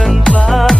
Nasaan ba